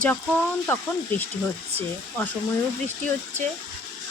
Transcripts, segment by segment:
যখন তখন বৃষ্টি হচ্ছে, অসময়েও বৃষ্টি হচ্ছে।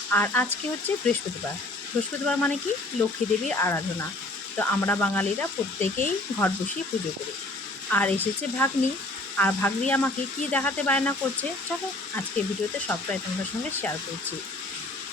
আর আজকে হচ্ছে বৃহস্পতিবার। বৃহস্পতিবার মানে কি? লক্ষ্মী দেবীর আরাধনা। তো আমরা বাঙালিরা প্রত্যেকেই ঘর বসিয়ে পুজো করি। আর এসেছে ভাগ্নি। আর ভাগ্নি আমাকে কি দেখাতে বায়না করছে? চলো আজকে ভিডিওতে সবটাই তোমাদের সঙ্গে শেয়ার করছি।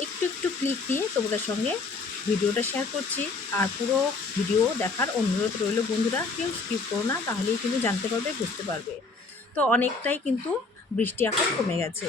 একটু একটু ক্লিক দিয়ে তোমাদের সঙ্গে ভিডিওটা শেয়ার করছি। আর পুরো ভিডিও দেখার অনুরোধ রইল বন্ধুরা, কেউ স্কিপ করো না, তাহলেই কিন্তু জানতে পারবে, বুঝতে পারবে। তো অনেকটাই কিন্তু বৃষ্টি এখন কমে গেছে।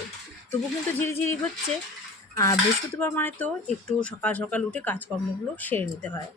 তবু কিন্তু ঝিরিঝিরি হচ্ছে। আর বৃহস্পতিবার মানে তো একটু সকাল সকাল উঠে কাজকর্মগুলো সেরে নিতে হয়।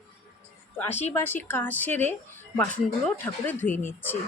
তো আশি বাসি কাজ সেরে বাসনগুলো ঠাকুরে ধুয়ে নিচ্ছি।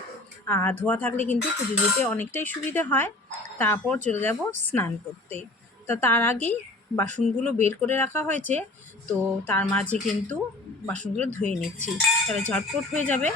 আর ধোয়া থাকলে কিন্তু পুজো দিতে অনেকটাই সুবিধে হয়। তারপর চলে যাব স্নান করতে। তা তার আগেই বাসনগুলো বের করে রাখা হয়েছে। তো তার মাঝে কিন্তু বাসনগুলো ধুয়ে নিচ্ছি। তাহলে ঝটপট হয়ে যাবে।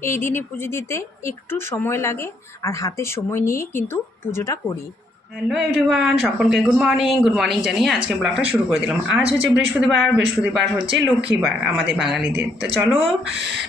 এই দিনে পুজো দিতে একটু সময় লাগে আর হাতে সময় নিয়ে কিন্তু পুজোটা করি। হ্যালো এভরিওয়ান সকলকে গুড মর্নিং গুড মর্নিং জানিয়ে আজকে ব্লগটা শুরু করে দিলাম। আজ হচ্ছে বৃহস্পতিবার বৃহস্পতিবার হচ্ছে লক্ষ্মীবার আমাদের বাঙালিদের। তো চলো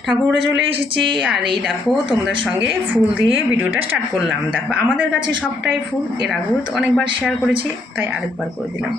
ঠাকুরে চলে এসেছি আর এই দেখো তোমাদের সঙ্গে ফুল দিয়ে ভিডিওটা স্টার্ট করলাম। দেখো, আমাদের কাছে সবটাই ফুল, এর আগেও তো অনেকবার শেয়ার করেছি, তাই আরেকবার করে দিলাম।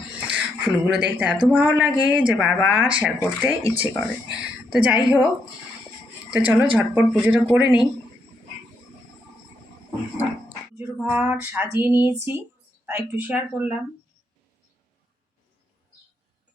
ফুলগুলো দেখতে এত ভালো লাগে যে বারবার শেয়ার করতে ইচ্ছে করে। তো যাই হোক তো চলো ঝটপট পুজোটা করে নিই। পুজোর ঘর সাজিয়ে নিয়েছি তাই একটু শেয়ার করলাম।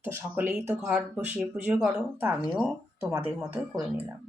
তো সকলেই তো ঘর বসিয়ে পুজো করো, তা আমিও তোমাদের মতো করে নিলাম।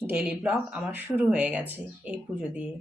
ডেলি ব্লগ আমার শুরু হয়ে গেছে এই পুজো দিয়ে।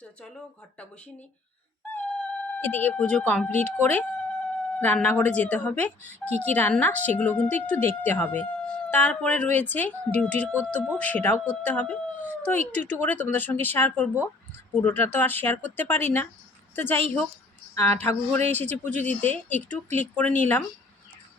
তো চলো ঘরটা বসিয়ে নিই। এদিকে পুজো কমপ্লিট করে রান্নাঘরে যেতে হবে। কি কি রান্না সেগুলো কিন্তু একটু দেখতে হবে। তারপরে রয়েছে ডিউটির কর্তব্য, সেটাও করতে হবে। তো একটু একটু করে তোমাদের সঙ্গে শেয়ার করব। পুরোটা তো আর শেয়ার করতে পারি না। তো যাই হোক ঠাকুর ঘরে এসেছি পুজো দিতে। একটু ক্লিক করে নিলাম।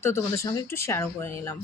তো তোমাদের সঙ্গে একটু শেয়ারও করে নিলাম।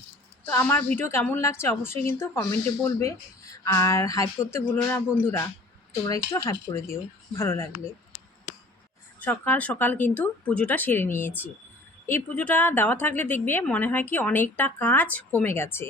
তো আমার ভিডিও কেমন লাগছে অবশ্যই কিন্তু কমেন্টে বলবে। আর হাইপ করতে ভুলো না বন্ধুরা। তোমরা একটু হাইপ করে দিও। ভালো লাগলে। সকাল সকাল কিন্তু পুজোটা সেরে নিয়েছি। এই পুজোটা দেওয়া থাকলে দেখবে মনে হয় কি অনেকটা কাজ কমে গেছে।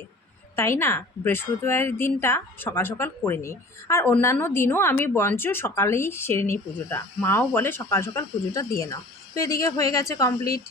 তাই না? বৃহস্পতিবারের দিনটা সকাল সকাল করে নিই। আর অন্যান্য দিনও আমি বঞ্চ সকালেই সেরে নিই পুজোটা। মাও বলে সকাল সকাল পুজোটা দিয়ে নাও। তো এদিকে হয়ে গেছে কমপ্লিট।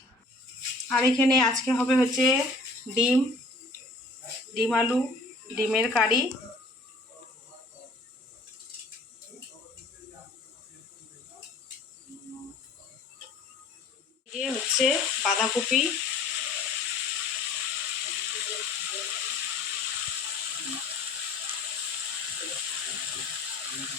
আর এখানে আজকে হবে হচ্ছে ডিম ডিম আলু, ডিমের কারি দিয়ে হচ্ছে বাঁধাকপি।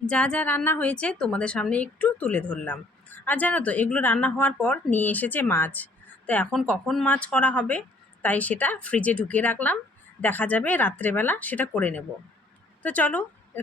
যা যা রান্না হয়েছে তোমাদের সামনে একটু তুলে ধরলাম। আর জানো তো, এগুলো রান্না হওয়ার পর নিয়ে এসেছে মাছ। তো এখন কখন মাছ করা হবে, তাই সেটা ফ্রিজে ঢুকিয়ে রাখলাম। দেখা যাবে রাত্রেবেলা সেটা করে নেব। তো চলো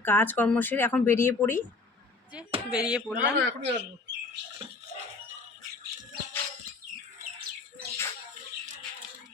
কাজ কর্ম সেরে এখন বেরিয়ে পড়ি। যে বেরিয়ে পড়লাম।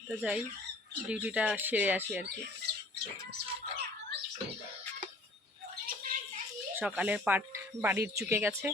তো যাই ডিউটিটা সেরে আসি আর কি। সকালের পাট বাড়ির চুকে গেছে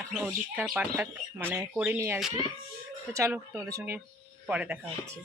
এখন ওদিককার পাটটা মানে করে নিই আর কি। তো চলো তোমাদের সঙ্গে পরে দেখা হচ্ছে।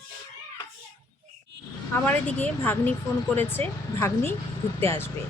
আমার এদিকে ভাগ্নি ফোন করেছে ভাগ্নি ঘুরতে আসবে।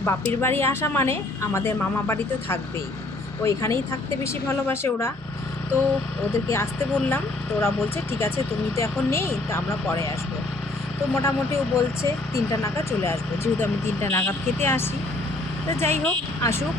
বাপির বাড়ি আসা মানে আমাদের মামা বাড়ি তো থাকবেই। ও এখানেই থাকতে বেশি ভালোবাসে ওরা। তো ওদেরকে আসতে বললাম, তো ওরা বলছে, ঠিক আছে, তুমি তো এখন নেই, তো আমরা পরে আসব। তো মোটামুটি ও বলছে, তিনটা নাগাদ চলে আসব। যেহেতু আমি তিনটা নাগাদ খেতে আসি। তো যাই হোক, আসুক।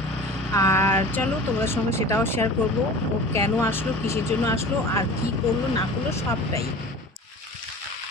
আর চলো, তোমাদের সঙ্গে সেটাও শেয়ার করব। ও কেন আসলো, কিসের জন্য আসলো, আর কি করল, না করল, সবটাই।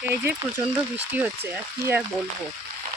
এই যে প্রচণ্ড বৃষ্টি হচ্ছে, আর কি আর বলব?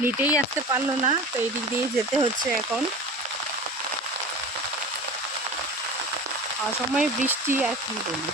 নিতেই আসতে পারল না, তো এই দিক দিয়ে যেতে হচ্ছে এখন। অসময়ে বৃষ্টি আর কি বলি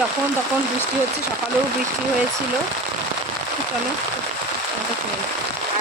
যখন তখন বৃষ্টি হচ্ছে, সকালেও বৃষ্টি হয়েছিল। চলো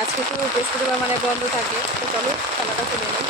আজকে তো বৃহস্পতিবার মানে বন্ধ থাকে, তো চলো, খেলাটা খুলে নিই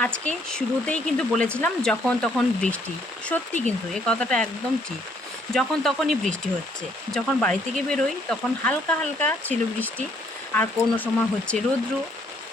আজকে শুরুতেই কিন্তু বলেছিলাম যখন তখন বৃষ্টি। সত্যি কিন্তু, এ কথাটা একদম ঠিক। যখন তখনই বৃষ্টি হচ্ছে। যখন বাড়ি থেকে বেরোই, তখন হালকা হালকা ছিল বৃষ্টি। আর কোনো সময় হচ্ছে রৌদ্র।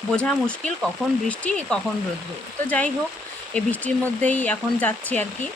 বোঝা মুশকিল কখন বৃষ্টি, কখন রৌদ্র। তো যাই হোক এই বৃষ্টির মধ্যেই এখন যাচ্ছি আর কি।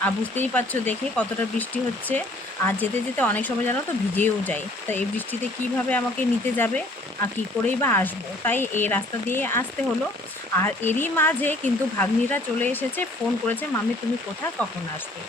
আর বুঝতেই পারছ দেখে কতটা বৃষ্টি হচ্ছে। আর যেতে যেতে অনেক সময় জানো তো ভিজেও যাই। তো এই বৃষ্টিতে কীভাবে আমাকে নিতে যাবে আর কী করেই বা আসব? তাই এই রাস্তা দিয়ে আসতে হলো। আর এরই মাঝে কিন্তু ভাগ্নিরা চলে এসেছে, ফোন করেছে মামি তুমি কোথায়? কখন আসবে?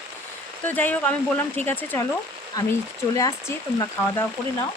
তো যাই হোক, আমি বললাম, ঠিক আছে, চলো। আমি চলে আসছি, তোমরা খাওয়া দাওয়া করে নাও।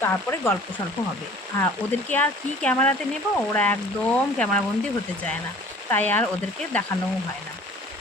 তারপরে গল্প সল্প হবে। আর ওদেরকে আর কি ক্যামেরাতে নেব? ওরা একদম ক্যামেরাবন্দি হতে চায় না। তাই আর ওদেরকে দেখানোও হয় না।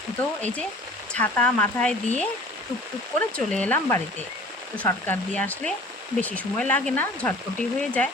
তো এই যে ছাতা মাথায় দিয়ে টুকটুক করে চলে এলাম বাড়িতে। তো শর্টকাট দিয়ে আসলে বেশি সময় লাগে না, ঝটপটি হয়ে যায়।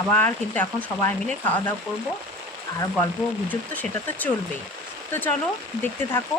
আবার কিন্তু এখন সবাই মিলে খাওয়া দাওয়া করব। আর গল্প গুজব তো সেটা তো চলবেই। তো চলো দেখতে থাকো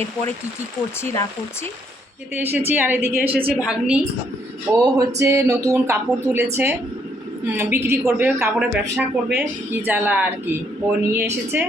এরপরে কি কি করছি, না করছি। খেতে এসেছি আর এদিকে এসেছে ভাগ্নি। ও হচ্ছে নতুন কাপড় তুলেছে বিক্রি করবে, কাপড়ের ব্যবসা করবে, কি জ্বালা আর কি। ও নিয়ে এসেছে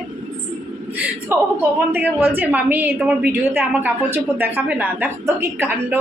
তো কখন থেকে বলছে, মামি, তোমার ভিডিওতে আমার কাপড় চোপড় দেখাবে না? দেখো তো কি কাণ্ড।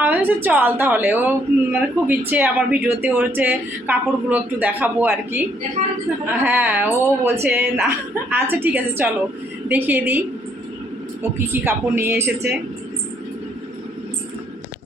আমি বলছি, চল তাহলে। ও মানে খুব ইচ্ছে আমার ভিডিওতে ওর হচ্ছে কাপড়গুলো একটু দেখাবো আর কি। হ্যাঁ ও বলছে, না আচ্ছা ঠিক আছে, চলো, দেখিয়ে দিই। ও কী কী কাপড় নিয়ে এসেছে।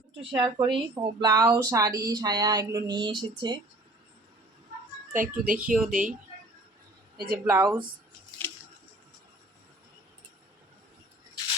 একটু শেয়ার করি। ও ব্লাউজ শাড়ি, সায়া এগুলো নিয়ে এসেছে। তা একটু দেখিয়েও দেই। এই যে ব্লাউজ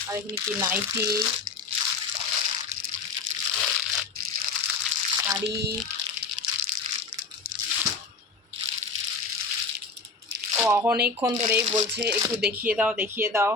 আর এখানে কি নাইটি? শাড়ি? ও, অনেকক্ষণ ধরেই বলছে, একটু দেখিয়ে দাও দেখিয়ে দাও।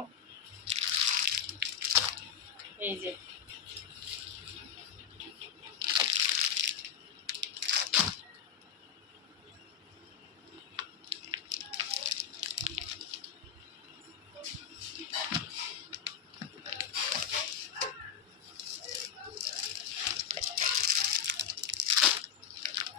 এই যে।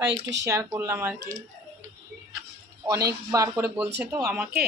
তাই একটু শেয়ার করলাম আর কি অনেকবার করে বলছে তো আমাকে,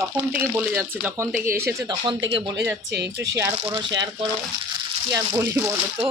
তখন থেকে বলে যাচ্ছে, যখন থেকে এসেছে তখন থেকে বলে যাচ্ছে, একটু শেয়ার করো শেয়ার করো, কি আর বলি বলো তো?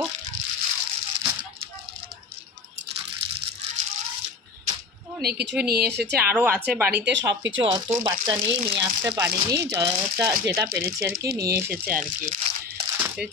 অনেক কিছুই নিয়ে এসেছে আরও আছে বাড়িতে সব কিছু অত বাচ্চা নিয়ে নিয়ে আসতে পারিনি যেটা যেটা পেরেছি আর কি নিয়ে এসেছে আর কি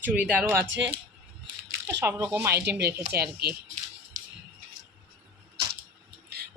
চুড়িদারও আছে, সব রকম আইটেম রেখেছে আর কি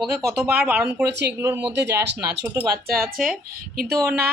ওকে কতবার বারণ করেছি এগুলোর মধ্যে যাস না। ছোট বাচ্চা আছে, কিন্তু ও না,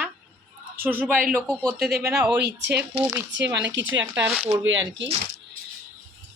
শ্বশুরবাড়ির লোকও করতে দেবে না, ওর ইচ্ছে, খুব ইচ্ছে মানে কিছু একটা আর করবে আর কি।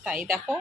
তাই দেখো,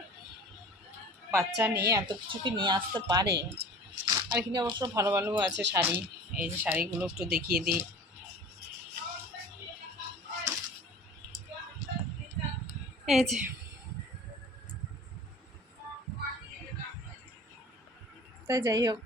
বাচ্চা নিয়ে এত কিছু কি নিয়ে আসতে পারে। আর এখানে অবশ্য ভালো ভালো আছে শাড়ি, এই যে শাড়িগুলো একটু দেখিয়ে দিই। এই যে তাই যাই হোক।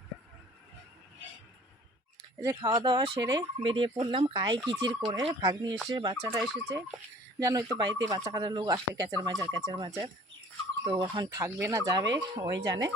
এই যে খাওয়া দাওয়া সেরে বেরিয়ে পড়লাম কাই কিচির করে। ভাগ্নি এসে, বাচ্চাটা এসেছে। জানোই তো বাড়িতে বাচ্চা কাচ্চার লোক আসলে ক্যাচার ম্যাচার ক্যাচার ম্যাচার তো এখন থাকবে না, যাবে, ওই জানে।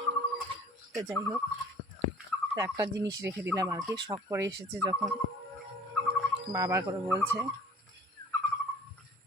তো যাই হোক, তো একটা জিনিস রেখে দিলাম আর কি। শখ করে এসেছে যখন। বাবার করে বলছে।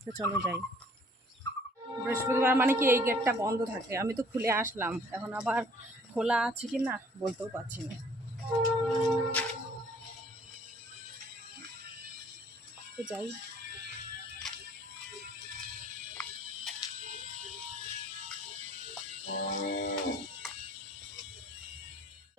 তো চলো যাই। বৃহস্পতিবার মানে কি এই গেটটা বন্ধ থাকে। আমি তো খুলে আসলাম। এখন আবার খোলা আছে কি না বলতেও পারছি না। যাই।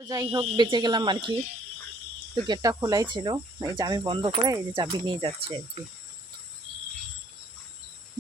যাই হোক, বেঁচে গেলাম আর কি। তো গেটটা খোলাই ছিল। এই যে আমি বন্ধ করে এই যে চাবি নিয়ে যাচ্ছি আর কি।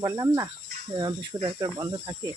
বললাম না। বৃহস্পতিবার করে বন্ধ থাকে।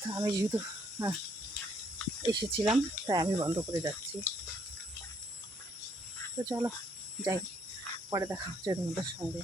তা আমি যেহেতু এসেছিলাম, তাই আমি বন্ধ করে যাচ্ছি। তো চলো, যাই, পরে দেখা হচ্ছে তোমাদের সঙ্গে।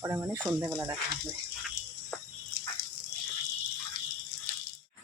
পরে মানে সন্ধ্যেবেলা দেখা হবে।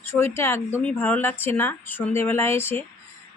শরীরটা একদমই ভালো লাগছে না, সন্ধেবেলায় এসে।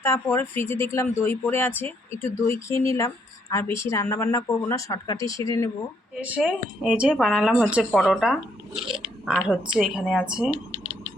তারপর ফ্রিজে দেখলাম দই পড়ে আছে, একটু দই খেয়ে নিলাম। আর বেশি রান্না বান্না করব না, শর্টকাটই সেরে নেব। এসে এই যে বানালাম হচ্ছে পরোটা, আর হচ্ছে এখানে আছে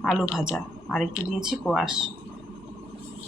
আলু ভাজা, আর একটু দিয়েছি কোয়াশ।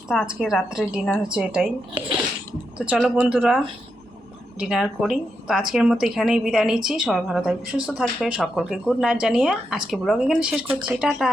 তো আজকে রাত্রে ডিনার হচ্ছে এটাই। তো চলো বন্ধুরা, ডিনার করি। তো আজকের মতো এখানেই বিদায় নিচ্ছি। সবাই ভালো থাকবে, সুস্থ থাকবে। সকলকে গুড নাইট জানিয়ে আজকে ব্লগ এখানে শেষ করছি। টাটা!